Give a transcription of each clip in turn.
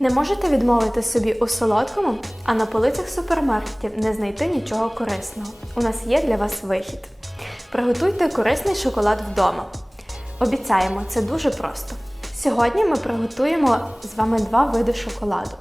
Не можете відмовити собі у солодкому, а на полицях супермаркетів не знайти нічого корисного. У нас є для вас вихід. Приготуйте корисний шоколад вдома. Обіцяємо, це дуже просто. Сьогодні ми приготуємо з вами два види шоколаду: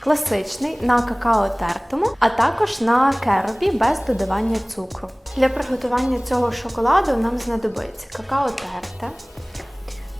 класичний на какао тертому, а також на керобі без додавання цукру. Для приготування цього шоколаду нам знадобиться какао терте,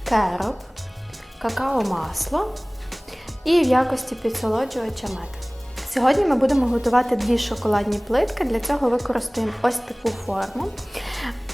кероб, какао масло і в якості підсолоджувача мед. Сьогодні ми будемо готувати дві шоколадні плитки. Для цього використаємо ось таку форму.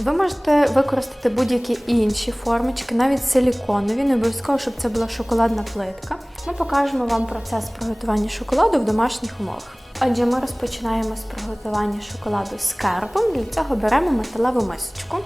Ви можете використати будь-які інші формочки, навіть силіконові, не обов'язково, щоб це була шоколадна плитка. Ми покажемо вам процес приготування шоколаду в домашніх умовах. Отже, ми розпочинаємо з приготування шоколаду з керпом. Для цього беремо металеву мисочку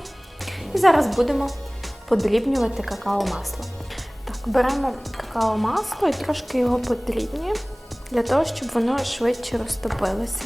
і зараз будемо подрібнювати какао-масло. Так, беремо какао-масло і трошки його подрібнюємо для того, щоб воно швидше розтопилося.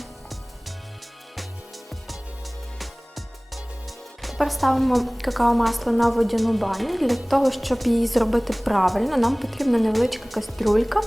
Тепер ставимо какао-масло на водяну баню. Для того, щоб її зробити правильно, нам потрібна невеличка кастрюлька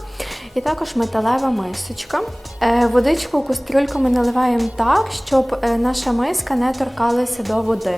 і також металева мисочка. Е, Водичку в кастрюльку ми наливаємо так, щоб е, наша миска не торкалася до води.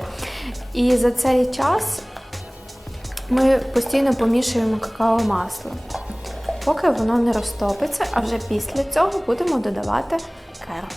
І за цей час ми постійно помішуємо какао-масло, поки воно не розтопиться, а вже після цього будемо додавати керп.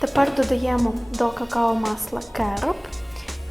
Тепер додаємо до какао-масла кероп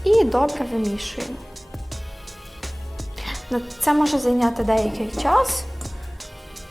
і добре вимішуємо. Ну, Це може зайняти деякий час.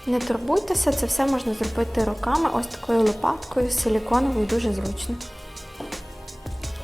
Не турбуйтеся, це все можна зробити руками, ось такою лопаткою, силіконовою, дуже зручно.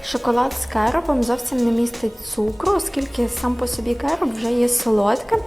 Шоколад з керопом зовсім не містить цукру, оскільки сам по собі кероп вже є солодким,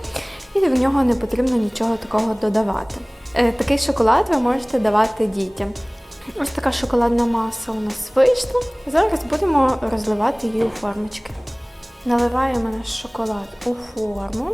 і в нього не потрібно нічого такого додавати. Е, Такий шоколад ви можете давати дітям. Ось така шоколадна маса у нас вийшла. Зараз будемо розливати її у формочки. Наливаємо наш шоколад у форму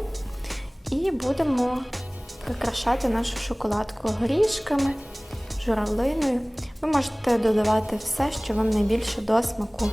і будемо прикрашати нашу шоколадку горішками, журавлиною. Ви можете додавати все, що вам найбільше до смаку.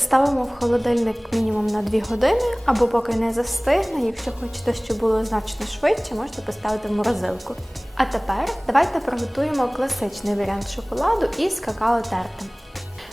Ставимо в холодильник мінімум на 2 години, або поки не застигне. Якщо хочете, щоб було значно швидше, можете поставити в морозилку. А тепер давайте приготуємо класичний варіант шоколаду із какао тертим.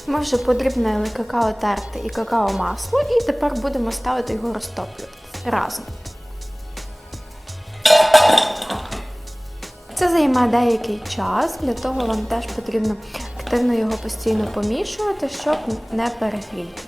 Ми вже подрібнили какао терте і какао масло, і тепер будемо ставити його розтоплювати разом. Це займе деякий час, для того вам теж потрібно активно його постійно помішувати, щоб не перегріти.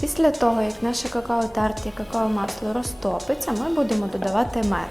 Після того, як наше какао-тарт і какао-масло розтопиться, ми будемо додавати мед.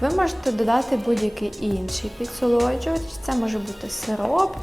Ви можете додати будь-який інший підсолоджувач, це може бути сироп,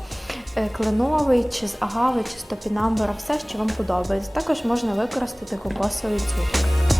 е, кленовий, чи з агави, чи з топінамбура, все, що вам подобається. Також можна використати кокосовий цукор.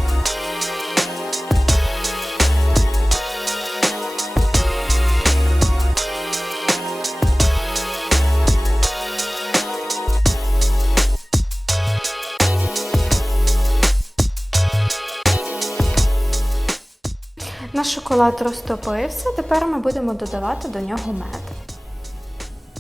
Наш шоколад розтопився, тепер ми будемо додавати до нього мед.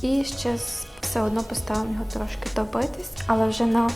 І ще все одно поставимо його трошки топитись, але вже на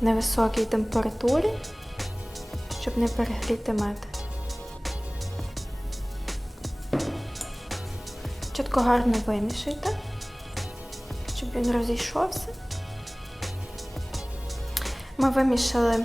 невисокій температурі, щоб не перегріти мед. Чітко гарно вимішуйте, щоб він розійшовся. Ми вимішали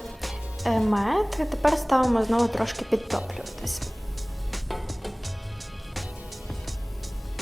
е, мед, тепер ставимо знову трошки підтоплюватись.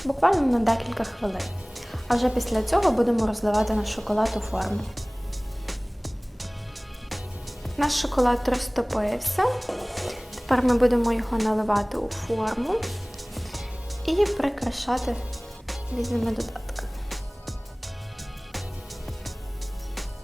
Буквально на декілька хвилин. А вже після цього будемо розливати наш шоколад у форму. Наш шоколад розтопився. Тепер ми будемо його наливати у форму і прикрашати різними додатками.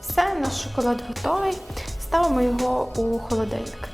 Все, наш шоколад готовий. Ставимо його у холодильник.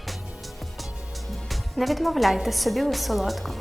Не відмовляйте собі у солодкому.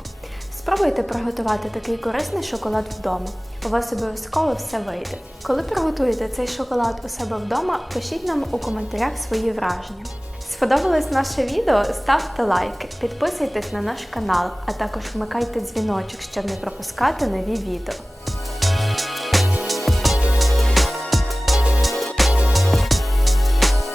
Спробуйте приготувати такий корисний шоколад вдома. У вас обов'язково все вийде. Коли приготуєте цей шоколад у себе вдома, пишіть нам у коментарях свої враження. Сподобалось наше відео? Ставте лайки, підписуйтесь на наш канал, а також вмикайте дзвіночок, щоб не пропускати нові відео.